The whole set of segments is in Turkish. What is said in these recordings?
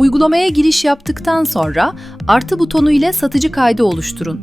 Uygulamaya giriş yaptıktan sonra artı butonu ile satıcı kaydı oluşturun.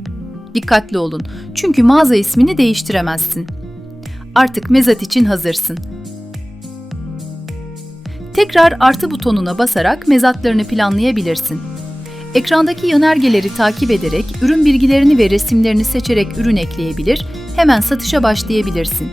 Dikkatli olun çünkü mağaza ismini değiştiremezsin. Artık mezat için hazırsın. Tekrar artı butonuna basarak mezatlarını planlayabilirsin. Ekrandaki yönergeleri takip ederek ürün bilgilerini ve resimlerini seçerek ürün ekleyebilir, hemen satışa başlayabilirsin.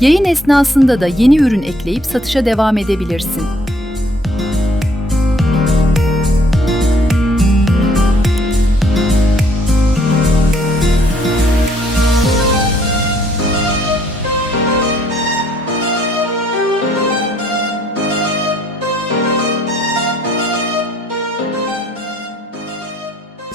Yayın esnasında da yeni ürün ekleyip satışa devam edebilirsin.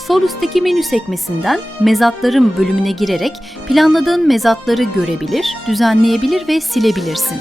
Sol üstteki menü sekmesinden Mezatlarım bölümüne girerek planladığın mezatları görebilir, düzenleyebilir ve silebilirsin.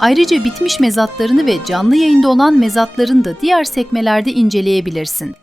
Ayrıca bitmiş mezatlarını ve canlı yayında olan mezatlarını da diğer sekmelerde inceleyebilirsin.